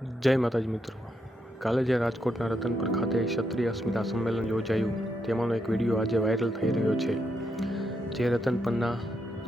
જય માતાજી મિત્રો. કાલે જે રાજકોટના રતનપુર ખાતે ક્ષત્રિય અસ્મિતા સંમેલન યોજાયું, તેમાંનો એક વીડિયો આજે વાયરલ થઈ રહ્યો છે. જે રતનપરના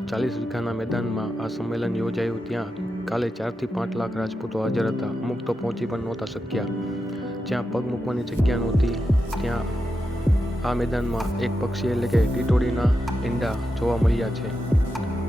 ચાલીસ વીઘાના મેદાનમાં આ સંમેલન યોજાયું ત્યાં કાલે ચારથી પાંચ લાખ રાજપૂતો હાજર હતા. અમુક તો પહોંચી પણ નહોતા શક્યા. જ્યાં પગ મૂકવાની જગ્યા નહોતી, ત્યાં આ મેદાનમાં એક પક્ષી એટલે કે ટીટોડીના ઈંડા જોવા મળ્યા છે.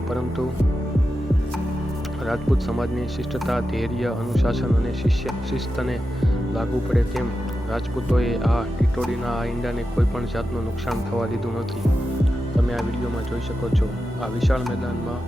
પરંતુ રાજપૂત સમાજની શિષ્ટતા, ધૈર્ય, અનુશાસન અને શિષ્ય, શિસ્તને લાગુ પડે તેમ રાજપૂતોએ આ ટીટોડીના આ ઈંડાને કોઈ પણ જાતનું નુકસાન થવા દીધું નથી. તમે આ વિડીયોમાં જોઈ શકો છો, આ વિશાળ મેદાનમાં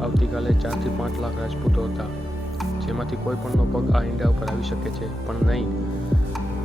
આવતીકાલે ચારથી પાંચ લાખ રાજપૂતો હતા, જેમાંથી કોઈ પણનો પગ આ ઈંડા ઉપર આવી શકે છે, પણ નહીં.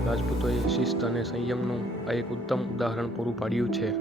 રાજપૂતોએ શિસ્ત અને સંયમનું આ એક ઉત્તમ ઉદાહરણ પૂરું પાડ્યું છે.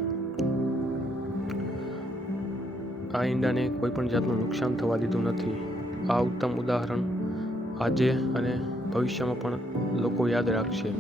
આ ઈંડાને કોઈ પણ જાતનું નુકસાન થવા દીધું નથી. આ ઉત્તમ ઉદાહરણ આજે અને ભવિષ્યમાં પણ લોકો યાદ રાખશે.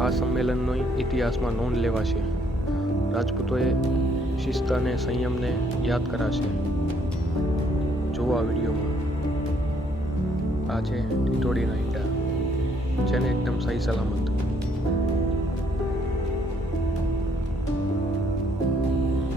આ સંમેલનનો ઇતિહાસમાં નોંધ લેવાશે. રાજપૂતોએ શિસ્ત અને સંયમને યાદ કરાશે. જુઓ આ વિડીયોમાં. આ છે ટીટોડીના ઈંડા, જેને એકદમ સહી સલામત.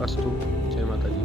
અસ્તુ, જય માતાજી.